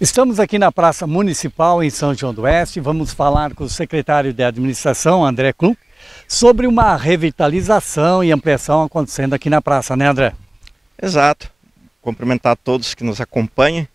Estamos aqui na Praça Municipal em São João do Oeste. Vamos falar com o secretário de Administração, André Klum, sobre uma revitalização e ampliação acontecendo aqui na praça, né, André? Exato. Cumprimentar todos que nos acompanham,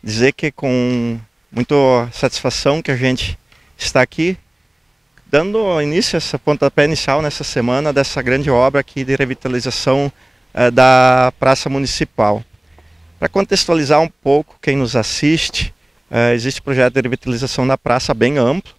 dizer que com muita satisfação que a gente está aqui dando início a essa pontapé inicial nessa semana dessa grande obra aqui de revitalização eh, da Praça Municipal. Para contextualizar um pouco quem nos assiste, uh, existe um projeto de revitalização da praça bem amplo.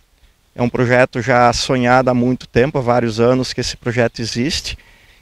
É um projeto já sonhado há muito tempo, há vários anos que esse projeto existe.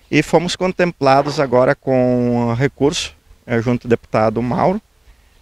E fomos contemplados agora com recurso uh, junto ao deputado Mauro,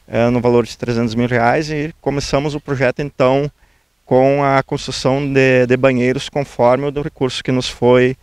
uh, no valor de 300 mil reais. E começamos o projeto então com a construção de, de banheiros conforme o do recurso que nos foi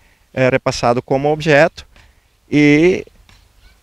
repassado como objeto. E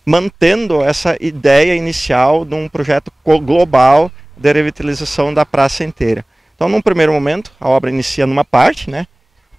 mantendo essa ideia inicial de um projeto global de revitalização da praça inteira. Então, num primeiro momento, a obra inicia numa parte, né?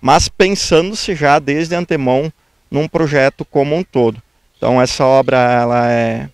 mas pensando-se já desde antemão num projeto como um todo. Então, essa obra, ela é,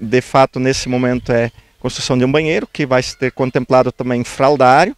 de fato, nesse momento, é construção de um banheiro, que vai ser contemplado também fraldário,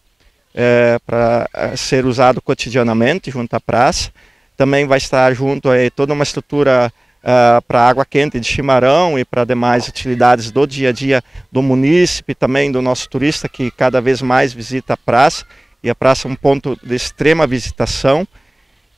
é, para é, ser usado cotidianamente junto à praça. Também vai estar junto aí toda uma estrutura uh, para água quente de chimarrão e para demais utilidades do dia a dia do munícipe, também do nosso turista que cada vez mais visita a praça. E a praça é um ponto de extrema visitação.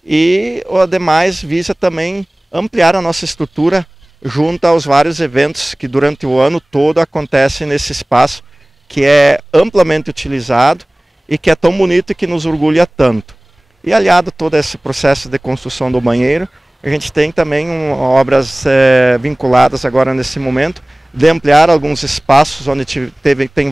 E o demais visa também ampliar a nossa estrutura junto aos vários eventos que durante o ano todo acontecem nesse espaço que é amplamente utilizado e que é tão bonito e que nos orgulha tanto. E aliado todo esse processo de construção do banheiro, a gente tem também um, obras é, vinculadas agora nesse momento de ampliar alguns espaços onde teve, tem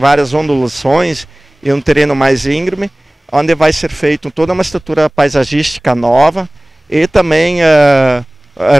várias ondulações e um terreno mais íngreme, onde vai ser feito toda uma estrutura paisagística nova e também é,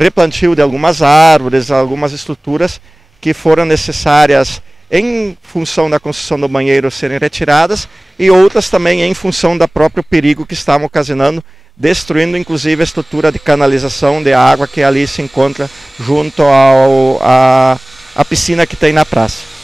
replantio de algumas árvores, algumas estruturas que foram necessárias em função da construção do banheiro serem retiradas e outras também em função do próprio perigo que estavam ocasionando destruindo inclusive a estrutura de canalização de água que ali se encontra junto ao, a, a piscina que tem na praça.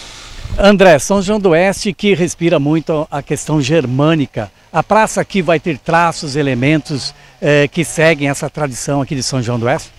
André, São João do Oeste que respira muito a questão germânica. A praça aqui vai ter traços, elementos eh, que seguem essa tradição aqui de São João do Oeste?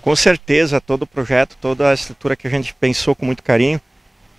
Com certeza, todo o projeto, toda a estrutura que a gente pensou com muito carinho,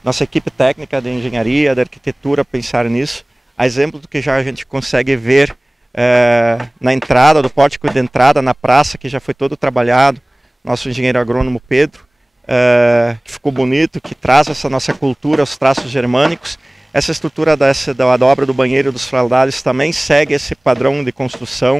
nossa equipe técnica de engenharia, de arquitetura pensaram nisso. A exemplo do que já a gente consegue ver é, na entrada, do pórtico de entrada, na praça, que já foi todo trabalhado. Nosso engenheiro agrônomo Pedro, é, que ficou bonito, que traz essa nossa cultura, os traços germânicos. Essa estrutura dessa, da, da obra do banheiro dos fraldários também segue esse padrão de construção.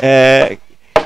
É,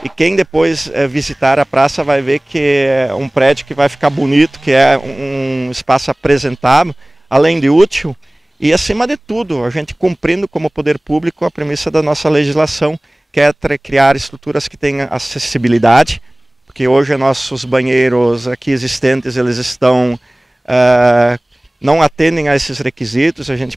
e quem depois é, visitar a praça vai ver que é um prédio que vai ficar bonito, que é um espaço apresentável, além de útil, e, acima de tudo, a gente cumprindo como poder público a premissa da nossa legislação, que é criar estruturas que tenham acessibilidade, porque hoje nossos banheiros aqui existentes, eles estão... Uh, não atendem a esses requisitos, a gente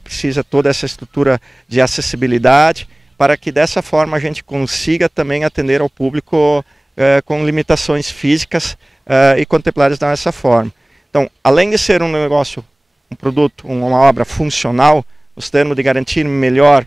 precisa toda essa estrutura de acessibilidade, para que dessa forma a gente consiga também atender ao público uh, com limitações físicas uh, e contempladas dessa forma. Então, além de ser um negócio um produto, uma obra funcional, nos termos de garantir melhor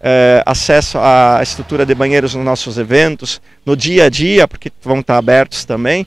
eh, acesso à estrutura de banheiros nos nossos eventos, no dia a dia, porque vão estar abertos também,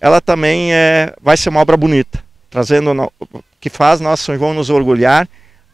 ela também é, vai ser uma obra bonita, trazendo no, que faz São João nos orgulhar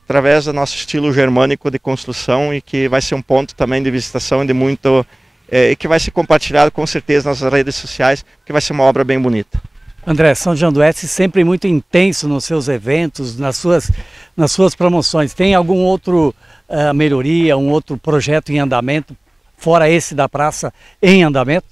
através do nosso estilo germânico de construção e que vai ser um ponto também de visitação de muito é, e que vai ser compartilhado com certeza nas redes sociais, que vai ser uma obra bem bonita. André, São João do Oeste sempre muito intenso nos seus eventos, nas suas, nas suas promoções. Tem algum outro uh, melhoria, um outro projeto em andamento, fora esse da praça, em andamento?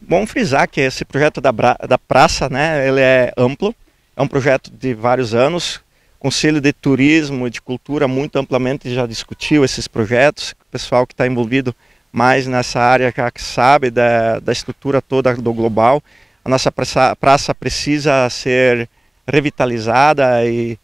Bom frisar que esse projeto da, da praça, né, ele é amplo, é um projeto de vários anos, Conselho de Turismo e de Cultura muito amplamente já discutiu esses projetos, o pessoal que está envolvido mais nessa área já que sabe da, da estrutura toda do global, a nossa praça, precisa ser revitalizada e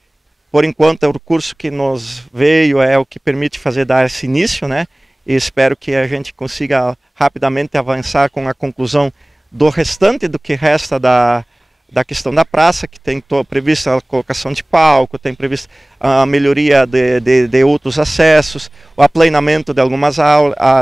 por enquanto o recurso que nos veio é o que permite fazer dar esse início, né? E espero que a gente consiga rapidamente avançar com a conclusão do restante do que resta da, da questão da praça, que tem prevista a colocação de palco, tem prevista a melhoria de, de, de outros acessos, o aplanamento de algumas,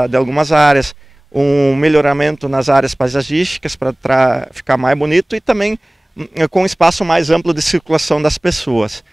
de algumas áreas, um melhoramento nas áreas paisagísticas para ficar mais bonito e também hum, com um espaço mais amplo de circulação das pessoas.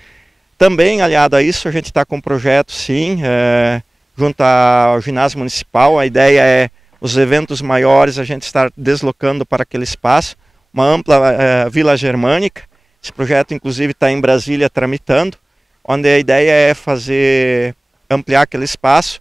Também, aliado a isso, a gente está com um projeto, sim, é, junto ao ginásio municipal. A ideia é os eventos maiores a gente estar deslocando para aquele espaço, uma ampla é, vila germânica. Esse projeto, inclusive, está em Brasília tramitando, onde a ideia é fazer ampliar aquele espaço,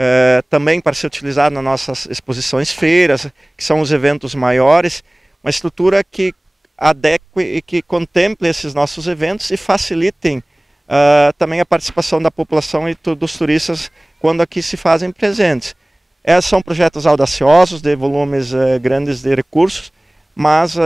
é, também para ser utilizado nas nossas exposições feiras, que são os eventos maiores, uma estrutura que adeque e que contemple esses nossos eventos e facilitem uh, também a participação da população e dos turistas quando aqui se fazem presentes. É, são projetos audaciosos, de volumes uh, grandes de recursos, mas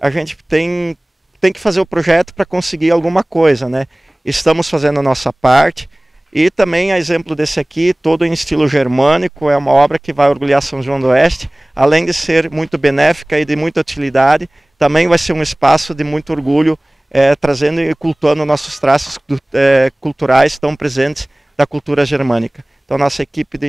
a gente tem, tem que fazer o projeto para conseguir alguma coisa. Né? Estamos fazendo a nossa parte, e também, a exemplo desse aqui, todo em estilo germânico, é uma obra que vai orgulhar São João do Oeste, além de ser muito benéfica e de muita utilidade, também vai ser um espaço de muito orgulho é, trazendo e cultuando nossos traços é, culturais tão presentes da cultura germânica. Então, nossa equipe de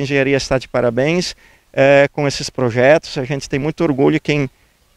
engenharia está de parabéns é, com esses projetos. A gente tem muito orgulho. Quem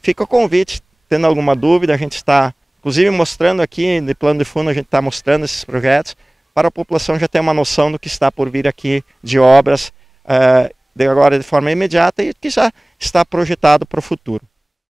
fica o convite, tendo alguma dúvida, a gente está, inclusive, mostrando aqui, de plano de fundo, a gente está mostrando esses projetos para a população já ter uma noção do que está por vir aqui de obras é, de agora de forma imediata e que já está projetado para o futuro.